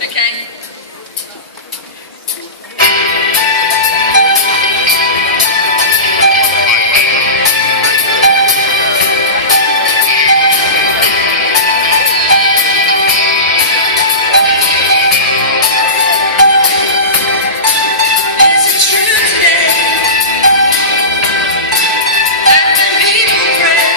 Okay.